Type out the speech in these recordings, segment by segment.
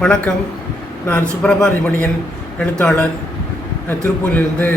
வணக்கம். நான் சுப்பிரபாரிமணியன் எழுத்தாளர். திருப்பூரிலிருந்து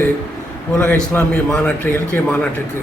உலக இஸ்லாமிய மாநாட்டு இலக்கிய மாநாட்டுக்கு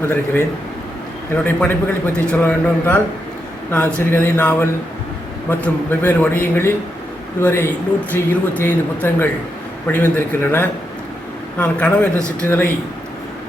வந்திருக்கிறேன். என்னுடைய படைப்புகளை பற்றி சொல்ல வேண்டும் என்றால் நான் சிறுகதை நாவல் மற்றும் வெவ்வேறு வடிவங்களில் இதுவரை நூற்றி இருபத்தி ஐந்து புத்தகங்கள் வெளிவந்திருக்கின்றன. நான் கனவு என்ற சிற்றிதழை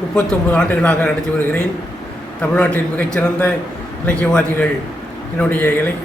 முப்பத்தொம்பது ஆண்டுகளாக நடத்தி வருகிறேன். தமிழ்நாட்டில் மிகச்சிறந்த இலக்கியவாதிகள் என்னுடைய இலை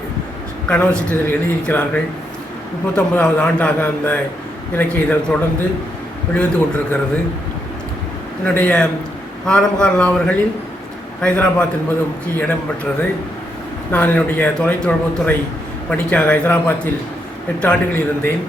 கனவு சிற்றிதழ் எழுதியிருக்கிறார்கள். முப்பத்தொன்பதாவது ஆண்டாக அந்த இலக்கிய இதழ் தொடர்ந்து வெளிவந்து கொண்டிருக்கிறது. என்னுடைய ஆரம்பகால நாவல்களில் ஹைதராபாத் என்பது முக்கிய இடம் பெற்றது. நான் என்னுடைய தொலைத்தொடர்புத்துறை படிக்காக ஹைதராபாத்தில் எட்டு ஆண்டுகள் இருந்தேன்.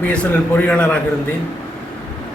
பிஎஸ்என்எல் பொறியாளராக இருந்தேன்.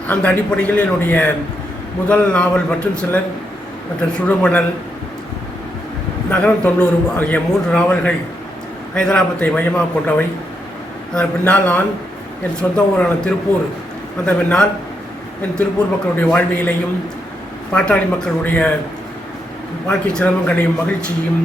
அந்த அடிப்படையில் என்னுடைய முதல் நாவல் மற்றும் சிலர் மற்றும் சுடுமணல் நகரம் தொண்ணூறு ஆகிய மூன்று நாவல்கள் ஹைதராபாத்தை மையமாக கொண்டவை. அதன் பின்னால் நான் என் சொந்த ஊரான திருப்பூர். வந்த பின்னால் என் திருப்பூர் மக்களுடைய வாழ்வியலையும் பாட்டாளி மக்களுடைய வாழ்க்கை சிரமங்களையும் மகிழ்ச்சியும்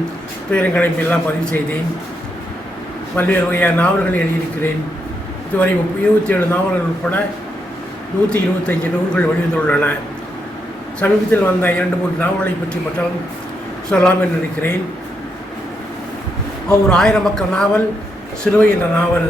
துயரங்களையும் எல்லாம் பதிவு செய்தேன். பல்வேறு வகையான நாவல்களை எழுதியிருக்கிறேன். இதுவரை இருபத்தி ஏழு நாவல்கள் உட்பட நூற்றி இருபத்தஞ்சு நூல்கள் வெளிவந்துள்ளன. சமீபத்தில் வந்த இரண்டு மூன்று நாவல்களை பற்றி மட்டும் சொல்லலாம் என்று நினைக்கிறேன். ஒரு ஆயிரம் பக்க நாவல் சிறுவை என்ற நாவல்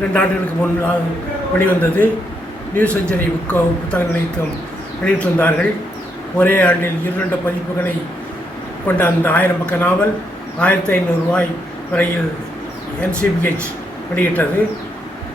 ரெண்டு ஆண்டுகளுக்கு முன்னால் வெளிவந்தது. நியூ செஞ்சுரி புக்க புத்தக நிலையத்தும் வெளியிட்டிருந்தார்கள். ஒரே ஆண்டில் இரண்டு பதிப்புகளை கொண்ட அந்த ஆயிரம் பக்க நாவல் ஆயிரத்தி ஐநூறு ரூபாய் வரையில் என்சிபிஹெச் வெளியிட்டது.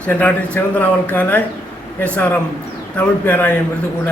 சென்ற ஆண்டில் சிறந்த நாவலுக்கான எஸ்ஆர்எம் தமிழ் பேராயம் விருது கூட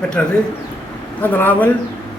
பெற்றது. அந்த நாவல்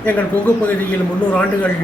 எங்கள் கொங்கு பகுதியில் முந்நூறு ஆண்டுகள்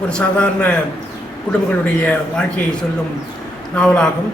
ஒரு சாதாரண குடும்பங்களுடைய வாழ்க்கையை சொல்லும் நாவலாகும்.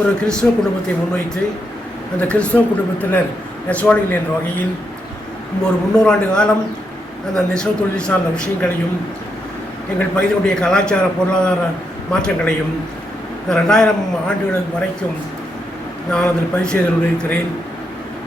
ஒரு கிறிஸ்துவ குடும்பத்தை முன்வைத்து அந்த கிறிஸ்துவ குடும்பத்தினர் நெசவாளிகள் என்ற வகையில் ஒரு முன்னூறு ஆண்டு காலம் அந்த நெசவு தொழில் சார்ந்த விஷயங்களையும் எங்கள் பகுதியினுடைய கலாச்சார பொருளாதார மாற்றங்களையும் இந்த ரெண்டாயிரம் ஆண்டுகள் வரைக்கும் நான் அதில் பதிவு செய்திருக்கிறேன்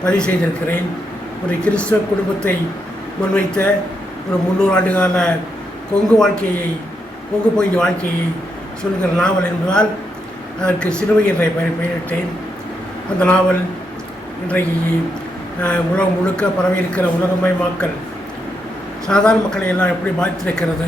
பதிவு செய்திருக்கிறேன். ஒரு கிறிஸ்துவ குடும்பத்தை முன்வைத்த ஒரு முந்நூறு ஆண்டு கால கொங்கு வாழ்க்கையை கொங்கு பகுதி வாழ்க்கையை சொல்கிற நாவல் என்பதால் அதற்கு சிறுவை என்ற பெயர் பெயரிட்டேன். அந்த நாவல் இன்றைக்கு உலகம் முழுக்க பரவி இருக்கிற உலகமயமாக்கல். சாதாரண மக்களை எல்லாம் எப்படி பாதித்திருக்கிறது?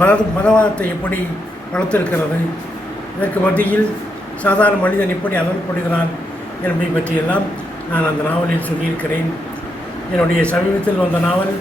மத மதவாதத்தை எப்படி வளர்த்திருக்கிறது? இதற்கு மத்தியில் சாதாரண மனிதன் எப்படி அகல்படுகிறான் என்பதை பற்றியெல்லாம் நான் அந்த நாவலில் சொல்லியிருக்கிறேன். என்னுடைய சமீபத்தில் வந்த நாவல்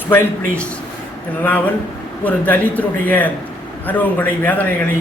ஸ்மைல் ப்ளீஸ் என்ற நாவல் ஒரு தலித்தினுடைய அனுபவங்களை வேதனைகளை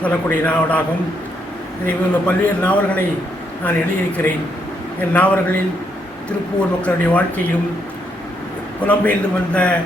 சொல்லக்கூடிய நாவலாகும். இதை உள்ள பல்வேறு நாவல்களை நான் எழுதியிருக்கிறேன். என் நாவல்களில் திருப்பூர் மக்களுடைய வாழ்க்கையும் புலம்பெயர்ந்து வந்த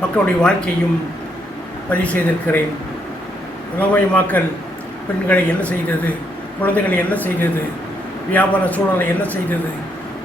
மக்களுடைய வாழ்க்கையும் பதிவு செய்திருக்கிறேன். உலகமயமாக்கல் பெண்களை என்ன செய்தது? குழந்தைகளை என்ன செய்தது? வியாபார சூழலை என்ன செய்தது?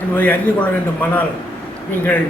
என்பதை அறிந்து கொள்ள வேண்டுமானால் நீங்கள்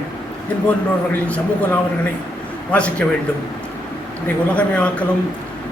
என்பவர்களின் சமூக நாவல்களை வாசிக்க வேண்டும். இன்றைக்கு உலகமயமாக்கலும்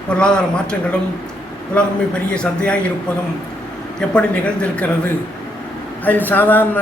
பொருளாதார மாற்றங்களும் உலகமே பெரிய சந்தையாக இருப்பதும் எப்படி நிகழ்ந்திருக்கிறது? அதில் சாதாரண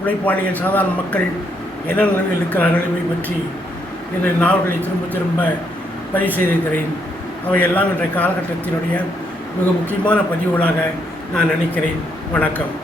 உழைப்பாளிகள் சாதாரண மக்கள் என்ன நிலையில் இருக்கிறார்கள் இவை பற்றி இந்த நாவல்களை திரும்ப திரும்ப பதிவு செய்திருக்கிறேன். அவையெல்லாம் இன்றைய காலகட்டத்தினுடைய மிக முக்கியமான பதிவுகளாக நான் நினைக்கிறேன். வணக்கம்.